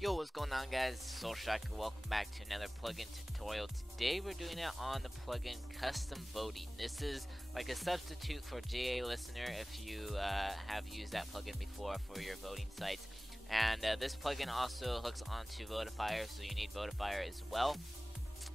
Yo, what's going on guys? Soul Striker, welcome back to another plugin tutorial. Today we're doing it on the plugin Custom Voting. This is like a substitute for GAListener if you uh, have used that plugin before for your voting sites. And uh, this plugin also hooks onto Votifier, so you need Votifier as well.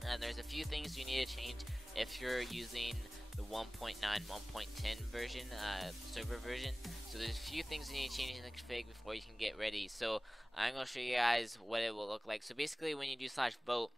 And there's a few things you need to change if you're using the 1.9, 1.10 version, uh, server version. So there's a few things you need to change in the config before you can get ready. So I'm going to show you guys what it will look like. So basically when you do slash vote,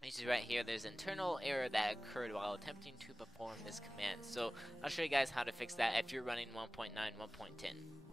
you see right here, there's an internal error that occurred while attempting to perform this command. So I'll show you guys how to fix that if you're running 1.9, 1.10.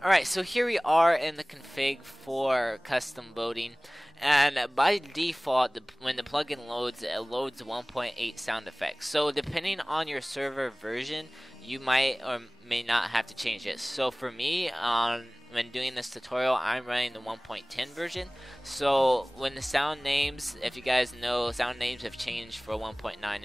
Alright, so here we are in the config for custom voting, and by default, the, when the plugin loads, it loads 1.8 sound effects. So depending on your server version, you might or may not have to change it. So for me, um, when doing this tutorial, I'm running the 1.10 version. So when the sound names, if you guys know, sound names have changed for 1.9 and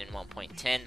1.10.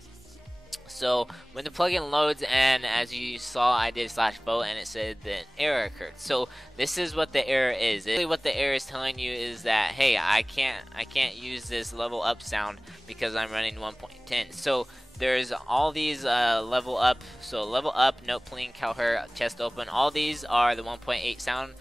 So when the plugin loads and as you saw I did slash vote and it said that error occurred. So this is what the error is. Really what the error is telling you is that hey I can't I can't use this level up sound because I'm running 1.10. So there's all these uh, level up so level up note pling cowher chest open all these are the 1.8 sound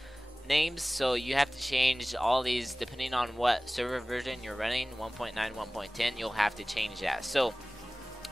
names so you have to change all these depending on what server version you're running 1.9 1.10 you'll have to change that so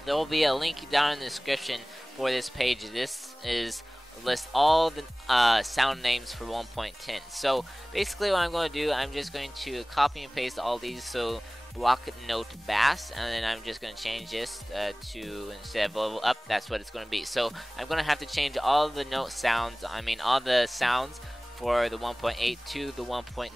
there will be a link down in the description for this page. This is list all the uh, sound names for 1.10. So basically what I'm going to do, I'm just going to copy and paste all these. So block note bass and then I'm just going to change this uh, to instead of level up that's what it's going to be so I'm going to have to change all the note sounds I mean all the sounds for the 1.8 to the 1.9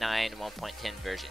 1.10 version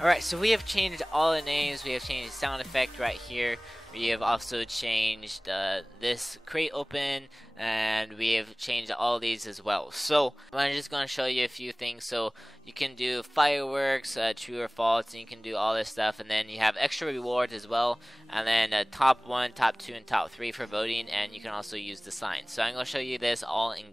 Alright, so we have changed all the names, we have changed sound effect right here, we have also changed uh, this crate open, and we have changed all these as well. So, I'm just going to show you a few things. So, you can do fireworks, uh, true or false, and you can do all this stuff, and then you have extra rewards as well, and then uh, top 1, top 2, and top 3 for voting, and you can also use the sign. So, I'm going to show you this all in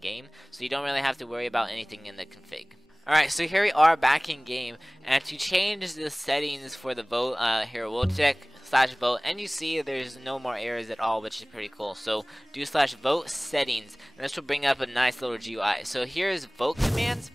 game, so you don't really have to worry about anything in the config. Alright, so here we are back in game, and to change the settings for the vote, uh, here we'll check slash vote, and you see there's no more errors at all, which is pretty cool. So do slash vote settings, and this will bring up a nice little GUI. So here's vote commands.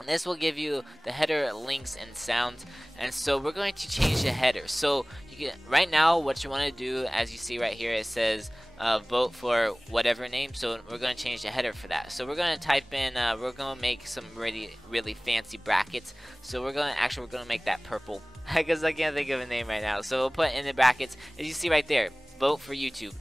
And this will give you the header links and sounds and so we're going to change the header so you can right now what you want to do as you see right here it says uh, vote for whatever name so we're going to change the header for that so we're going to type in uh, we're going to make some really really fancy brackets so we're going to actually we're going to make that purple because I can't think of a name right now so we'll put in the brackets as you see right there vote for YouTube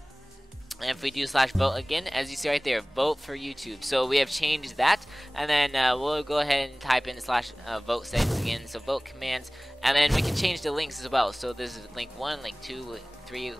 and if we do slash vote again, as you see right there, vote for YouTube. So we have changed that, and then uh, we'll go ahead and type in slash uh, vote settings again. So vote commands, and then we can change the links as well. So this is link one, link two, link three,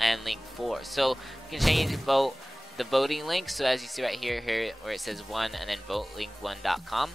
and link four. So you can change vote the voting link. So as you see right here, here where it says one, and then vote votelink1.com.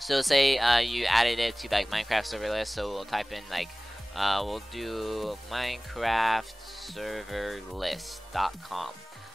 So say uh, you added it to like Minecraft server list. So we'll type in like uh, we'll do Minecraft server list.com.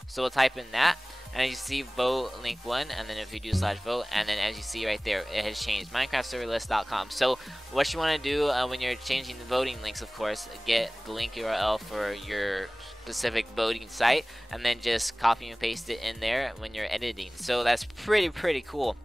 So we'll type in that, and you see vote link one, and then if you do slash vote, and then as you see right there, it has changed MinecraftServerList.com. So what you want to do uh, when you're changing the voting links, of course, get the link URL for your specific voting site, and then just copy and paste it in there when you're editing. So that's pretty pretty cool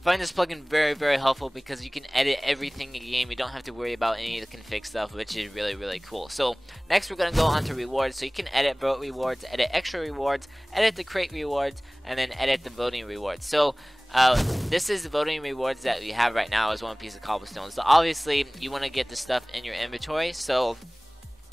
find this plugin very, very helpful because you can edit everything in the game. You don't have to worry about any of the config stuff, which is really, really cool. So next we're going to go on to rewards. So you can edit vote rewards, edit extra rewards, edit the crate rewards, and then edit the voting rewards. So uh, this is the voting rewards that we have right now as one piece of cobblestone. So obviously you want to get the stuff in your inventory. So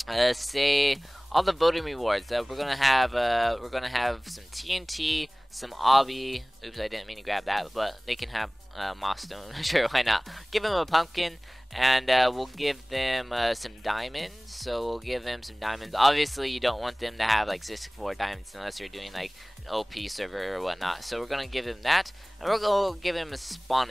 uh, say all the voting rewards. Uh, we're gonna have uh, we're gonna have some TNT, some obby. Oops, I didn't mean to grab that, but they can have uh, moss stone. sure, why not? Give them a pumpkin, and uh, we'll give them uh, some diamonds. So we'll give them some diamonds. Obviously, you don't want them to have like 64 diamonds unless you're doing like an OP server or whatnot. So we're gonna give them that, and we're gonna give them a spawn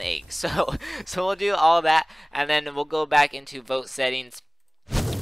egg. So so we'll do all that, and then we'll go back into vote settings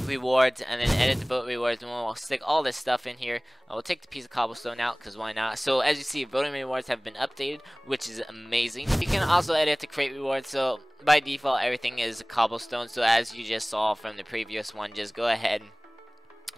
rewards and then edit the vote rewards and we'll stick all this stuff in here. We'll take the piece of cobblestone out because why not. So as you see voting rewards have been updated which is amazing. You can also edit the crate rewards so by default everything is cobblestone so as you just saw from the previous one just go ahead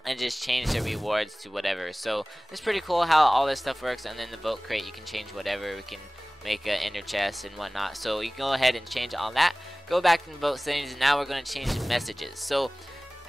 and just change the rewards to whatever. So it's pretty cool how all this stuff works and then the vote crate you can change whatever. We can make an ender chest and whatnot. So you can go ahead and change all that. Go back to the vote settings and now we're going to change the messages. So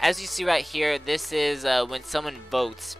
as you see right here, this is uh, when someone votes.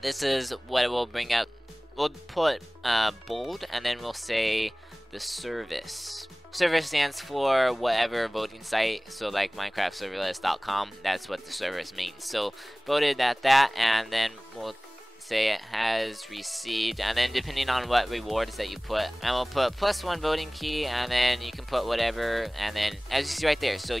This is what it will bring up. We'll put uh, bold and then we'll say the service. Service stands for whatever voting site, so like minecraftserverlist.com, that's what the service means. So voted at that, and then we'll say it has received, and then depending on what rewards that you put, and we'll put plus one voting key, and then you can put whatever, and then as you see right there, so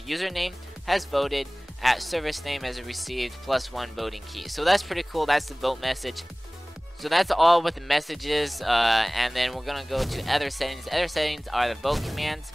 username has voted, at service name has received plus one voting key. So that's pretty cool, that's the vote message. So that's all with the messages, uh, and then we're gonna go to other settings. Other settings are the vote commands.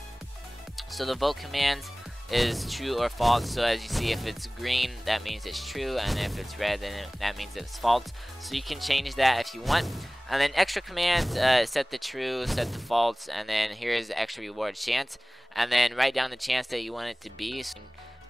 So the vote commands is true or false. So as you see, if it's green, that means it's true, and if it's red, then it, that means it's false. So you can change that if you want. And then extra commands, uh, set the true, set the false, and then here's the extra reward chance. And then write down the chance that you want it to be. So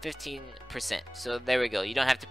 15%. So there we go. You don't have to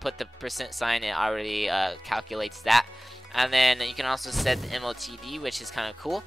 put the percent sign. It already uh, calculates that. And then you can also set the MOTD, which is kind of cool.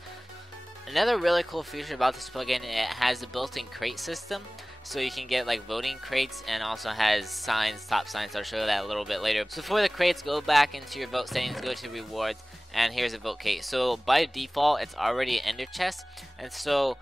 Another really cool feature about this plugin, it has a built-in crate system. So you can get like voting crates and also has signs, top signs. I'll show that a little bit later. So for the crates, go back into your vote settings, go to rewards, and here's a vote crate. So by default, it's already an ender chest. And so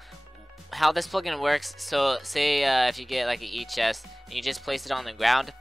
how this plugin works, so say uh, if you get like an E chest, and you just place it on the ground,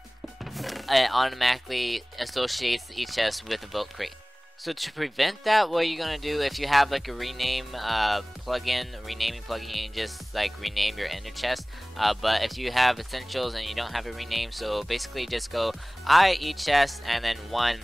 it automatically associates the E chest with the vote crate. So to prevent that, what you're gonna do if you have like a rename uh, plugin, renaming plugin, you can just like rename your ender chest. Uh, but if you have essentials and you don't have a rename, so basically just go I E chest and then one,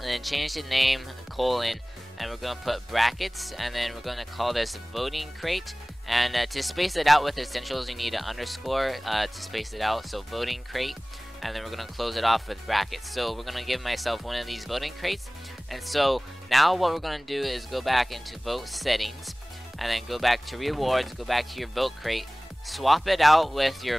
and then change the name colon, and we're gonna put brackets, and then we're gonna call this voting crate. And uh, to space it out with essentials, you need an underscore uh, to space it out. So voting crate. And then we're going to close it off with brackets. So we're going to give myself one of these voting crates. And so now what we're going to do is go back into vote settings. And then go back to rewards, go back to your vote crate, swap it out with your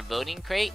voting crate.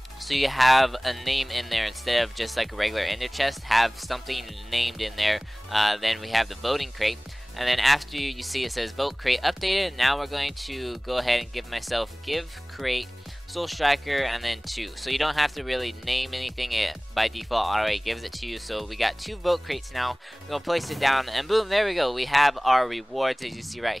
So you have a name in there instead of just like a regular ender chest. Have something named in there. Uh, then we have the voting crate and then after you see it says vote create updated. Now we're going to go ahead and give myself give crate Soul Striker, and then two. So you don't have to really name anything. It by default already gives it to you. So we got two vote crates now. We're gonna place it down, and boom, there we go. We have our rewards as you see right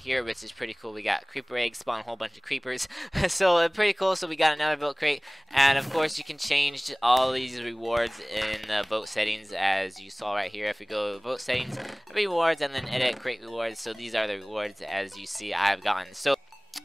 here, which is pretty cool. We got creeper eggs, spawn a whole bunch of creepers. so uh, pretty cool. So we got another vote crate, and of course you can change all these rewards in the vote settings as you saw right here. If we go vote settings, rewards, and then edit crate rewards. So these are the rewards as you see I've gotten. So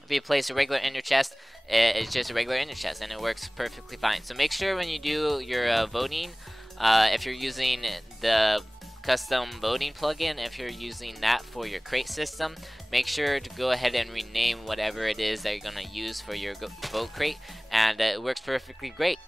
if you place a regular ender chest, it's just a regular ender chest and it works perfectly fine. So make sure when you do your uh, voting, uh, if you're using the custom voting plugin, if you're using that for your crate system, make sure to go ahead and rename whatever it is that you're going to use for your vote crate and uh, it works perfectly great.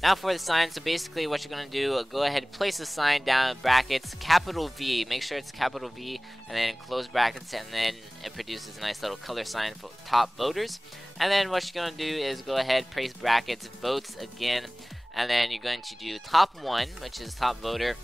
Now for the sign, so basically what you're going to do, go ahead place the sign down in brackets, capital V, make sure it's capital V, and then close brackets, and then it produces a nice little color sign for top voters. And then what you're going to do is go ahead, place brackets, votes again, and then you're going to do top one, which is top voter,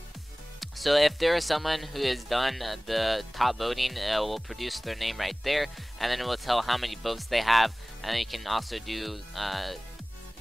so if there is someone who has done the top voting, uh, will produce their name right there, and then it will tell how many votes they have, and then you can also do uh,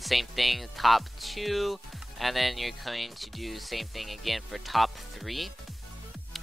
same thing, top two, and then you're going to do same thing again for top three.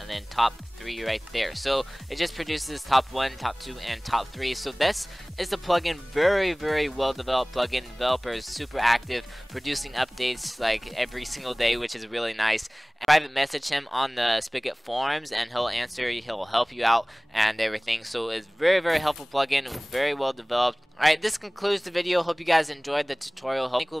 And then top three right there. So it just produces top one, top two, and top three. So this is the plugin, very, very well developed plugin. Developer is super active, producing updates like every single day, which is really nice. And private message him on the Spigot forums, and he'll answer. He'll help you out and everything. So it's very, very helpful plugin, very well developed. Alright, this concludes the video. Hope you guys enjoyed the tutorial. Link will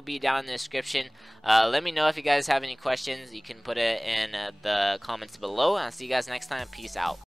be down in the description. Uh, let me know if you guys have any questions. You can put it in uh, the comments below. I'll see you guys next time. Peace out.